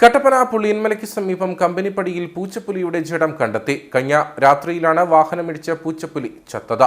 കട്ടപ്പന പുളിയന്മലയ്ക്ക് സമീപം കമ്പനിപ്പടിയിൽ പൂച്ചപ്പുലിയുടെ ജഡം കണ്ടെത്തി. കഴിഞ്ഞ രാത്രിയിലാണ് വാഹനമിടിച്ച പൂച്ചപ്പുലി ചത്തത്.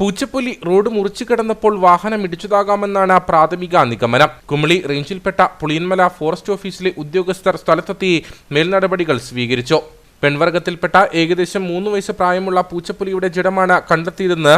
പൂച്ചപ്പുലി റോഡ് മുറിച്ചു കിടന്നപ്പോൾ വാഹനം ഇടിച്ചതാകാമെന്നാണ് പ്രാഥമിക നിഗമനം. കുമളി റേഞ്ചിൽപ്പെട്ട പുളിയന്മല ഫോറസ്റ്റ് ഓഫീസിലെ ഉദ്യോഗസ്ഥർ സ്ഥലത്തെത്തി മേൽനടപടികൾ സ്വീകരിച്ചു. പെൺവർഗത്തിൽപ്പെട്ട ഏകദേശം മൂന്ന് വയസ്സ് പ്രായമുള്ള പൂച്ചപ്പുലിയുടെ ജഡമാണ് കണ്ടെത്തിയതെന്ന്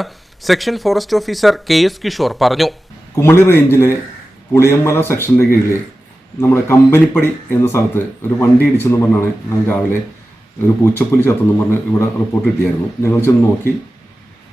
section forest officer K S Kishore പറഞ്ഞു. കുമളി റേഞ്ചിലെ പുളിയമ്മല സെക്ഷന്റെ കീഴിൽ നമ്മുടെ കമ്പനിപ്പടി എന്ന സ്ഥലത്ത് ഒരു വണ്ടി ഇടിച്ചെന്ന് പറഞ്ഞാണ് ഞാൻ രാവിലെ ഒരു പൂച്ചപ്പുലി ചത്തെന്ന് പറഞ്ഞ് ഇവിടെ റിപ്പോർട്ട് കിട്ടിയായിരുന്നു. ഞങ്ങൾ ചെന്ന് നോക്കി.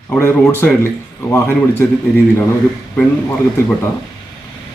അവിടെ റോഡ് സൈഡിൽ വാഹനം ഇടിച്ച രീതിയിലാണ് ഒരു പെൺ വർഗത്തിൽപ്പെട്ട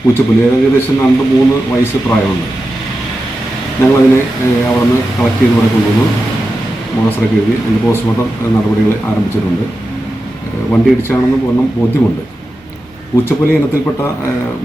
പൂച്ചപ്പുലി ഏകദേശം രണ്ട് മൂന്ന് വയസ്സ് പ്രായമുണ്ട്. ഞങ്ങളതിനെ അവിടെ നിന്ന് കളക്ട് ചെയ്ത് ഇവിടെ കൊണ്ടുവന്നു. മോണസറൊക്കെ എഴുതി അതിന്റെ പോസ്റ്റ്മോർട്ടം നടപടികൾ ആരംഭിച്ചിട്ടുണ്ട്. വണ്ടി ഇടിച്ചാണെന്ന് പൂർണം ബോധ്യമുണ്ട്. പൂച്ചപ്പുലി ഇനത്തിൽപ്പെട്ട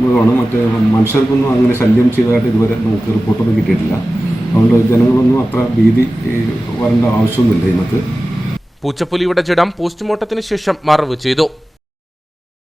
മൃഗമാണ് മറ്റ് മനുഷ്യർക്കൊന്നും അങ്ങനെ ശല്യം ചെയ്തതായിട്ട് ഇതുവരെ നമുക്ക് റിപ്പോർട്ടൊന്നും കിട്ടിയിട്ടില്ല. അതുകൊണ്ട് ജനങ്ങളൊന്നും അത്ര ഭീതി വരേണ്ട ആവശ്യമൊന്നുമില്ല ഇതിനകത്ത്. പൂച്ചപ്പുലിയുടെ ജഡം പോസ്റ്റ്മോർട്ടത്തിന് ശേഷം മറവ് ചെയ്തു.